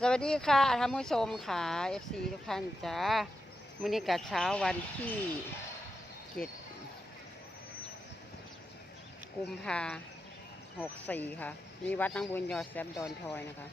สวัสดีค่ะท่านผู้ชมค่ะ FC ทุกท่านจ้ามื้อนี้กับเช้าวันที่เจ็ดกุมภาหกสี่ค่ะนี่วัดตั้งบุญยอดแซมดอนทอยนะคะ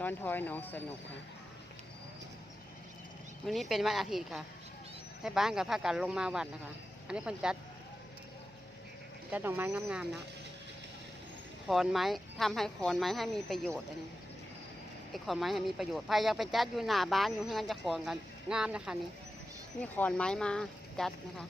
ดอนทอยหนองสนุกค่ะมื้อนี้เป็นวันอาทิตย์ค่ะ ให้บ้านกับพากันลงมาวัดนะคะ อันนี้เพิ่นจัด จัดดอกไม้งามๆนะขอนไม้ทำให้ขอนไม้ให้มีประโยชน์อันนี้ ไอ้ขอนไม้ให้มีประโยชน์พายยังไปจัดอยู่หน้าบ้านอยู่เฮือนจะของกันงามนะคะนี่นี่ขอนไม้มาจัดนะคะ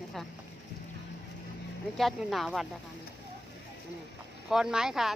นะคะนนี้จัดอยู่หน้าวัดนะคะนี่ขอนไม้ค่ะ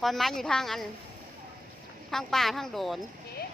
ขอนไม้อยู่ทางอันทางป่าทางโดน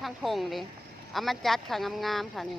ทางทงเลยเอามาจัดค่ะงามๆค่ะนี่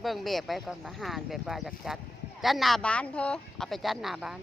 เบิ่งแบบไปก่อนมาหารแบบว่าอยากจัดจัดหน้าบ้านเธอเอาไปจัดหน้าบ้าน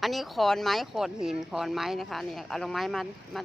อันนี้ขอนไม้โขดหินขอนไม้นะคะเนี่ยเอาลงไม้มามา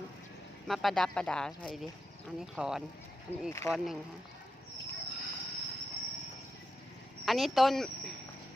มาประดับประดาใครดิอันนี้ขอนอันนี้อีกขอนหนึ่งค่ะ อันนี้ต้น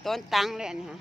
ต้นตังเลยอันนี้ค่ะ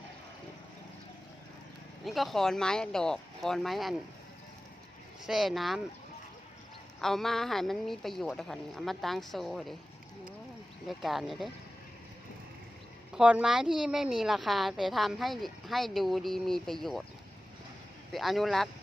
นี่ก็ขอนไม้ดอกขอนไม้อันแช่น้ำเอามาให้มันมีประโยชน์อะค่ะนี่เอามาตั้งโซ่ดิโอ้ยรายการเนี่ยเด้ ขอนไม้ที่ไม่มีราคาแต่ทำให้ให้ดูดีมีประโยชน์เป็นอนุรักษ์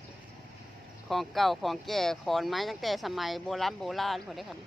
ของเก่าของแก่ขอนไม้ตั้งแต่สมัยโบราณโบราณคนได้ค่ะ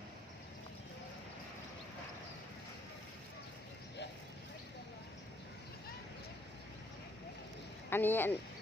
อันนี้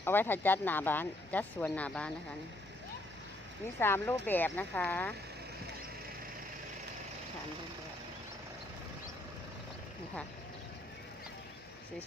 เอาไว้ถ้าจัดหน้าบ้าน จัดสวนหน้าบ้านนะคะ มีสามรูปแบบนะคะสามรูปแบบนี่ค่ะ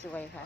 สวยๆค่ะ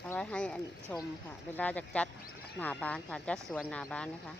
เอาไว้ให้อันชมค่ะ เวลาจะจัดหน้าบ้านค่ะ จัดสวนหน้าบ้านนะคะ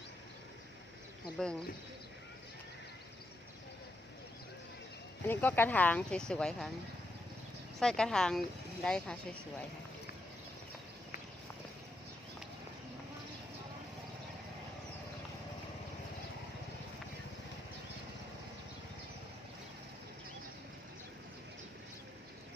ให้เบิงอันนี้ก็กระถางสวยๆค่ะ ใส่กระถางได้ค่ะสวยๆค่ะ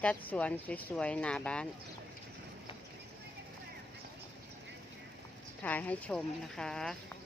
จัดสวนสวยๆหน้าบ้าน ถ่ายให้ชมนะคะ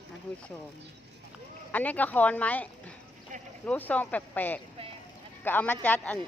ท่านผู้ชม อันนี้กระคอนไม้รูปทรงแปลกๆ ก็เอามาจัดอัน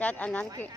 จัดอันนั้นคือ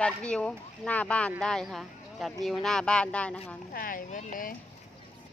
จัดวิวหน้าบ้านได้ค่ะ จัดวิวหน้าบ้านได้นะคะ ถ่ายเบิดเลย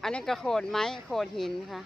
อันนี้ก็โขดไม้โขดหินค่ะ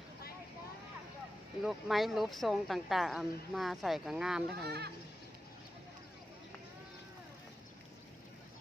รูปไม้รูปทรงต่างๆ มาใส่กับงามนะคะ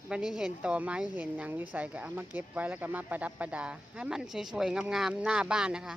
วันนี้เห็นต่อไม้เห็นอย่างอยู่ใส่ก็เอามาเก็บไว้แล้วก็มาประดับประดา ให้มันสวยๆงามๆหน้าบ้านนะคะ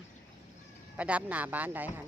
ประดับหน้าบ้านได้ค่ะ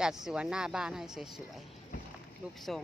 จัดสวนหน้าบ้านให้สวยๆรูปทรง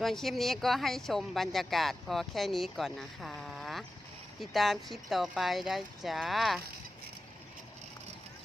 ส่วนคลิปนี้ก็ให้ชมบรรยากาศพอแค่นี้ก่อนนะคะ ติดตามคลิปต่อไปได้จ้า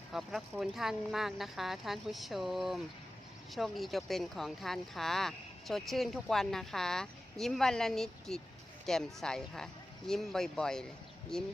ขอบพระคุณท่านมากนะคะ ท่านผู้ชม โชคดีจะเป็นของท่านค่ะสดชื่นทุกวันนะคะ ยิ้มวันละนิดกิจแจ่มใสค่ะ ยิ้มบ่อยๆเลยยิ้ม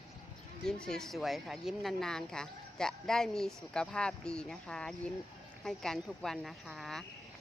ยิ้มสวยๆค่ะ ยิ้มนานๆค่ะ จะได้มีสุขภาพดีนะคะ ยิ้มให้กันทุกวันนะคะ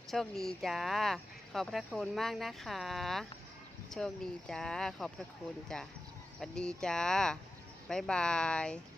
โชคดีจ้า ขอบพระคุณมากนะคะ โชคดีจ้า ขอบพระคุณจ้าสวัสดีจ้า บ๊ายบาย